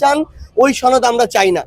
চান, ওই সনদ আমরা চাই না।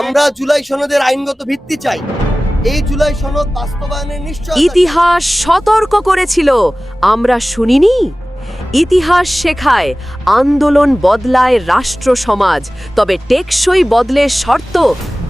আমরা জুলাই সনদের আইনগত ভিত্তি চাই। এই জুলাই সনদ বাস্তবায়নের নিশ্চয় ইতিহাস সতর্ক করেছিল, আমরা শুনিনি। ইতিহাস শেখায়, আন্দোলন বদলায় রাষ্ট্র সমাজ, তবে টেকসই বদলের শর্ত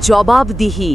জবাবদিহি।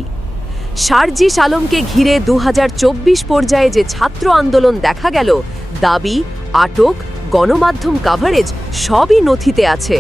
সার্জিস আলমকে ঘিরে দু হাজার চব্বিশ পর্যায়ে যে ছাত্র আন্দোলন দেখা গেল, দাবি, আটক, গণমাধ্যম কাভারেজ সবই নথিতে আছে।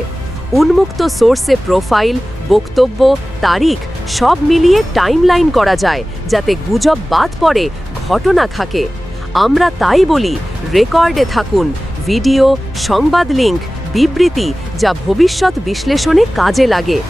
উন্মুক্ত সোর্সে প্রোফাইল, বক্তব্য, তারিখ সব মিলিয়ে টাইমলাইন করা যায়, যাতে গুজব বাদ পড়ে, ঘটনা থাকে আমরা তাই বলি, রেকর্ডে থাকুন, ভিডিও, সংবাদ লিঙ্ক বিবৃতি, যা ভবিষ্যৎ বিশ্লেষণে কাজে লাগে।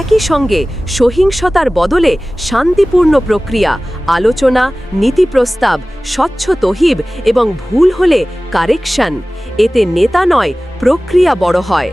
একই সঙ্গে সহিংসতার বদলে শান্তিপূর্ণ প্রক্রিয়া, আলোচনা, নীতি প্রস্তাব, স্বচ্ছ তহিব এবং ভুল হলে কারেকশন। এতে নেতা নয়, প্রক্রিয়া বড় হয়।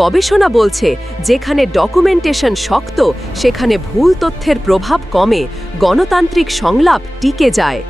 গবেষণা বলছে, যেখানে ডকুমেন্টেশন শক্ত, সেখানে ভুল তথ্যের প্রভাব কমে, গণতান্ত্রিক সংলাপ টিকে যায়।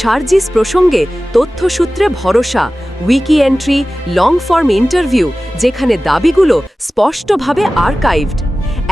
সার্জিস প্রসঙ্গে তথ্যসূত্রে ভরসা, wiki entry, long form interview, যেখানে দাবিগুলো স্পষ্টভাবে আর্কাইভড।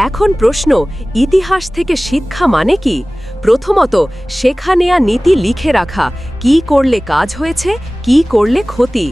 এখন প্রশ্ন, ইতিহাস থেকে শিক্ষা মানে কি? প্রথমত, শেখা নেয়া নীতি লিখে রাখা, কি করলে কাজ হয়েছে, কি করলে ক্ষতি?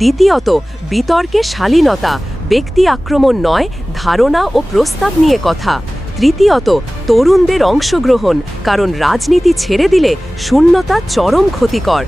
দ্বিতীয়ত, বিতর্কে শালীনতা ব্যক্তি আক্রমণ নয়, ধারণা ও প্রস্তাব নিয়ে কথা। তৃতীয়ত, তরুণদের অংশগ্রহণ, কারণ রাজনীতি ছেড়ে দিলে শূন্যতা চরম ক্ষতিকর।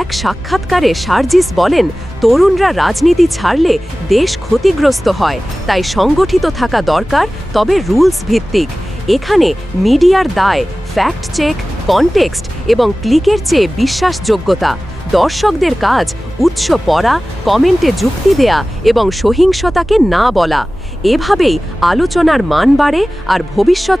এক সাক্ষাৎকারে সার্জিস বলেন, তরুণরা রাজনীতি ছাড়লে দেশ ক্ষতিগ্রস্ত হয়, তাই সংগঠিত থাকা দরকার, তবে রুলস ভিত্তিক। এখানে মিডিয়ার দায়, ফ্যাক্ট চেক, কনটেক্সট এবং ক্লিকের চেয়ে বিশ্বাসযোগ্যতা। দর্শকদের কাজ, উৎস পড়া, কমেন্টে যুক্তি দেয়া এবং সহিংসতাকে না বলা। এভাবেই আলোচনার মান বাড়ে আর ভবিষ্যৎ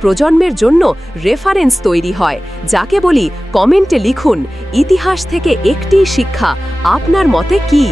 প্রজন্মের জন্য রেফারেন্স তৈরি হয়। যাকে বলি, কমেন্টে লিখুন, ইতিহাস থেকে একটি শিক্ষা, আপনার মতে কী?